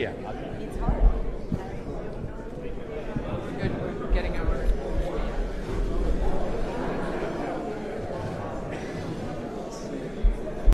Yeah. It's hard.